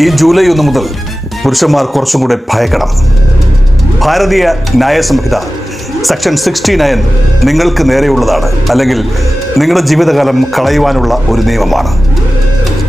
ഈ ജൂലൈ ഒന്ന് മുതൽ പുരുഷന്മാർ കുറച്ചും കൂടെ ഭയക്കണം. ഭാരതീയ ന്യായ സംഹിത സെക്ഷൻ സിക്സ്റ്റി നയൻ നിങ്ങൾക്ക് നേരെയുള്ളതാണ്. അല്ലെങ്കിൽ നിങ്ങളുടെ ജീവിതകാലം കളയുവാനുള്ള ഒരു നിയമമാണ്.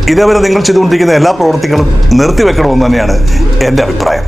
ഇതേവരെ നിങ്ങൾ ചെയ്തുകൊണ്ടിരിക്കുന്ന എല്ലാ പ്രവർത്തികളും നിർത്തിവെക്കണമെന്ന് തന്നെയാണ് എന്റെ അഭിപ്രായം.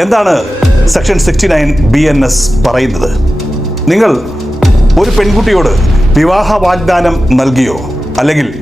എന്താണ് section sixty nine B N S പറയുന്നത്? നിങ്ങൾ ഒരു പെൺകുട്ടിയോട് വിവാഹ വാഗ്ദാനം നൽകിയോ? അല്ലെങ്കിൽ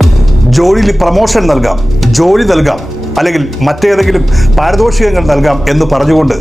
ജോലിയിൽ പ്രമോഷൻ നൽകാം ജോലി നൽകാം അല്ലെങ്കിൽ മറ്റേതെങ്കിലും പാരിതോഷികങ്ങൾ നൽകാം എന്ന് പറഞ്ഞുകൊണ്ട്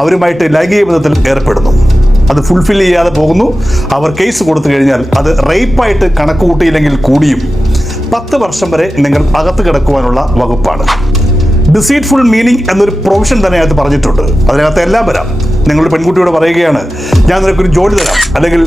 അവരുമായിട്ട് ലൈംഗിക ബന്ധത്തിൽ ഏർപ്പെടുന്നു. അത് ഫുൾഫിൽ ചെയ്യാതെ പോകുന്നു. അവർ കേസ് കൊടുത്തു കഴിഞ്ഞാൽ അത് റേപ്പായിട്ട് കണക്ക് കൂട്ടിയില്ലെങ്കിൽ കൂടിയും പത്ത് വർഷം വരെ നിങ്ങൾ അകത്ത് കിടക്കുവാനുള്ള വകുപ്പാണ്. ഡിസീറ്റ്ഫുൾ മീനിങ് എന്നൊരു പ്രൊവിഷൻ തന്നെ അതിനകത്ത് പറഞ്ഞിട്ടുണ്ട്. അതിനകത്ത് എല്ലാം വരാം. നിങ്ങളുടെ പെൺകുട്ടിയോട് പറയുകയാണ് ഞാൻ നിനക്കൊരു ജോലി തരാം. അല്ലെങ്കിൽ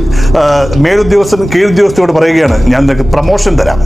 മേലുദ്യോഗസ്ഥൻ കീഴുദ്യോഗസ്ഥയോട് പറയുകയാണ് ഞാൻ നിനക്ക് പ്രൊമോഷൻ തരാം.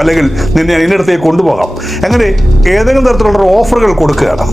അല്ലെങ്കിൽ നിന്നെ ഇതിനടുത്തേക്ക് കൊണ്ടുപോകാം. അങ്ങനെ ഏതെങ്കിലും തരത്തിലുള്ള ഓഫറുകൾ കൊടുക്കുകയാണ്.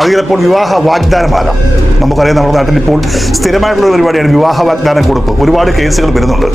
അത് ചിലപ്പോൾ വിവാഹ വാഗ്ദാനമാകാം. നമുക്കറിയാം നമ്മുടെ നാട്ടിൽ ഇപ്പോൾ സ്ഥിരമായിട്ടുള്ള പരിപാടിയാണ് വിവാഹ വാഗ്ദാനം കൊടുപ്പ്. ഒരുപാട് കേസുകൾ വരുന്നുണ്ട്.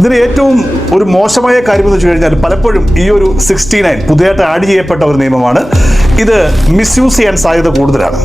ഇതിന് ഏറ്റവും ഒരു മോശമായ കാര്യം എന്ന് വെച്ച് കഴിഞ്ഞാൽ പലപ്പോഴും ഈ ഒരു സിക്സ്റ്റി നയൻ പുതിയതായിട്ട് ആഡ് ചെയ്യപ്പെട്ട ഒരു നിയമമാണ്. ഇത് മിസ്യൂസ് ചെയ്യാൻ സാധ്യത കൂടുതലാണ്.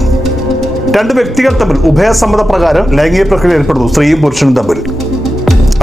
രണ്ട് വ്യക്തികൾ തമ്മിൽ ഉഭയസമ്മത പ്രകാരം ലൈംഗിക പ്രക്രിയ ഏർപ്പെടുന്നു. സ്ത്രീയും പുരുഷനും തമ്മിൽ.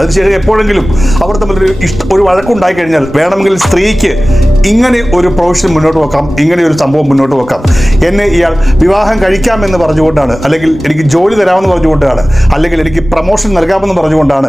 അതിനുശേഷം എപ്പോഴെങ്കിലും അവർ തമ്മിൽ ഒരു ഇഷ്ട ഒരു വഴക്കുണ്ടായി കഴിഞ്ഞാൽ വേണമെങ്കിൽ സ്ത്രീക്ക് ഇങ്ങനെ ഒരു പ്രൊഫഷൻ മുന്നോട്ട് വെക്കാം ഇങ്ങനെ ഒരു സംഭവം മുന്നോട്ട് വെക്കാം. എന്നെ ഇയാൾ വിവാഹം കഴിക്കാമെന്ന് പറഞ്ഞുകൊണ്ടാണ് അല്ലെങ്കിൽ എനിക്ക് ജോലി തരാമെന്ന് പറഞ്ഞുകൊണ്ടാണ് അല്ലെങ്കിൽ എനിക്ക് പ്രൊമോഷൻ നൽകാമെന്ന് പറഞ്ഞുകൊണ്ടാണ്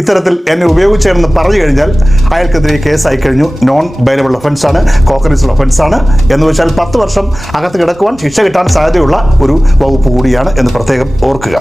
ഇത്തരത്തിൽ എന്നെ ഉപയോഗിച്ചതെന്ന് പറഞ്ഞു കഴിഞ്ഞാൽ അയാൾക്കെതിരെ കേസായി കഴിഞ്ഞു. നോൺ ബൈലബിൾ ഒഫൻസാണ് ഒഫൻസ് ആണ്. എന്ന് വെച്ചാൽ പത്ത് വർഷം അകത്ത് കിടക്കുവാൻ ശിക്ഷ കിട്ടാൻ സാധ്യതയുള്ള ഒരു വകുപ്പ് കൂടിയാണ് എന്ന് പ്രത്യേകം ഓർക്കുക.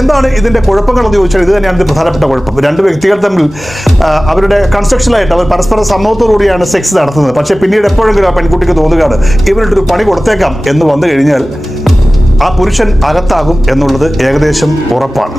എന്താണ് ഇതിന്റെ കുഴപ്പങ്ങൾ എന്ന് ചോദിച്ചാൽ ഇത് തന്നെയാണ് ഇത് പ്രധാനപ്പെട്ട കുഴപ്പം. രണ്ട് വ്യക്തികൾ തമ്മിൽ അവരുടെ കൺസ്ട്രക്ഷനായിട്ട് അവർ പരസ്പര സമ്മതത്തോടുകൂടിയാണ് സെക്സ് നടത്തുന്നത്. പക്ഷേ പിന്നീട് എപ്പോഴെങ്കിലും ആ പെൺകുട്ടിക്ക് തോന്നുകയാണ് ഇവരുടെ പണി കൊടുത്തേക്കാം എന്ന് വന്നു കഴിഞ്ഞാൽ ആ പുരുഷൻ അകത്താകും എന്നുള്ളത് ഏകദേശം ഉറപ്പാണ്.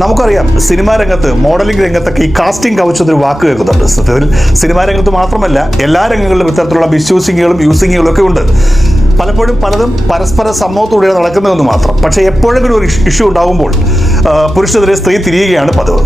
നമുക്കറിയാം സിനിമാ രംഗത്ത് മോഡലിംഗ് രംഗത്തൊക്കെ ഈ കാസ്റ്റിംഗ് കവച്ച് ഒരു വാക്ക് കേൾക്കുന്നുണ്ട്. സത്യത്തിൽ സിനിമാ രംഗത്ത് മാത്രമല്ല എല്ലാ രംഗങ്ങളിലും ഇത്തരത്തിലുള്ള മിസ്യൂസിങ്ങുകളും യൂസിങ്ങുകളും ഒക്കെ ഉണ്ട്. പലപ്പോഴും പലതും പരസ്പര സമ്മതത്തോടെ നടക്കുന്നതെന്ന് മാത്രം. പക്ഷേ എപ്പോഴെങ്കിലും ഒരു ഇഷ്യൂ ഉണ്ടാകുമ്പോൾ പുരുഷനെതിരെ സ്ത്രീ തിരിയുകയാണ് പതിവ്.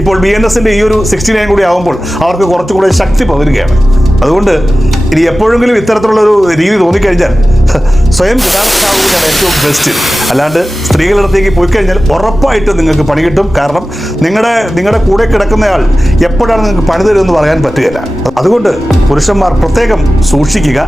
ഇപ്പോൾ ബി എൻ എസിന്റെ ഈ ഒരു സിക്സ്റ്റി നയൻ കൂടി ആകുമ്പോൾ അവർക്ക് കുറച്ചുകൂടെ ശക്തി പകരുകയാണ്. അതുകൊണ്ട് ഇനി എപ്പോഴെങ്കിലും ഇത്തരത്തിലുള്ളൊരു രീതി തോന്നിക്കഴിഞ്ഞാൽ സ്വയം യഥാർത്ഥമാവുകയാണ് ഏറ്റവും ബെസ്റ്റ് അല്ലാണ്ട് സ്ത്രീകളിടത്തേക്ക് പോയി കഴിഞ്ഞാൽ ഉറപ്പായിട്ട് നിങ്ങൾക്ക് പണി കിട്ടും. കാരണം നിങ്ങളുടെ നിങ്ങളുടെ കൂടെ കിടക്കുന്നയാൾ എപ്പോഴാണ് നിങ്ങൾക്ക് പണി തരുമെന്ന് പറയാൻ പറ്റുകയില്ല. അതുകൊണ്ട് പുരുഷന്മാർ പ്രത്യേകം സൂക്ഷിക്കുക.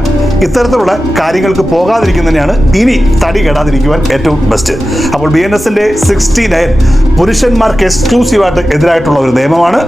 ഇത്തരത്തിലുള്ള കാര്യങ്ങൾക്ക് പോകാതിരിക്കുന്നതിനാണ് ഇനി തടി കെടാതിരിക്കുവാൻ ഏറ്റവും ബെസ്റ്റ് അപ്പോൾ ബി എൻ എസിന്റെ സിക്സ്റ്റി നയൻ പുരുഷന്മാർക്ക് എക്സ്ക്ലൂസീവായിട്ട് എതിരായിട്ടുള്ള ഒരു നിയമമാണ്.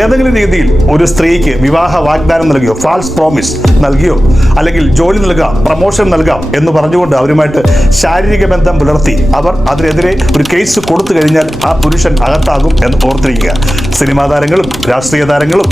ഏതെങ്കിലും രീതിയിൽ ഒരു സ്ത്രീക്ക് വിവാഹ വാഗ്ദാനം നൽകിയോ ഫാൾസ് പ്രോമിസ് നൽകിയോ? അല്ലെങ്കിൽ ജോലി നൽകാം പ്രമോഷൻ നൽകാം എന്ന് പറഞ്ഞുകൊണ്ട് അവരുമായിട്ട് ശാരീരിക ബന്ധം പുലർത്തി അവർ അതിനെതിരെ ഒരു കേസ് കൊടുത്തു കഴിഞ്ഞാൽ ആ പുരുഷൻ അകത്താകും എന്ന് ഓർത്തിരിക്കുക. സിനിമാ താരങ്ങളും രാഷ്ട്രീയ താരങ്ങളും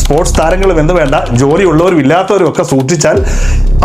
സ്പോർട്സ് താരങ്ങളും എന്ന് വേണ്ട ജോലിയുള്ളവരും ഇല്ലാത്തവരും ഒക്കെ സൂക്ഷിച്ചാൽ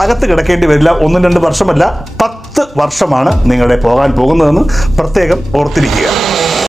അകത്ത് കിടക്കേണ്ടി വരില്ല. ഒന്നും രണ്ട് വർഷമല്ല പത്ത് വർഷമാണ് നിങ്ങളെ പോകാൻ പോകുന്നതെന്ന് പ്രത്യേകം ഓർത്തിരിക്കുക.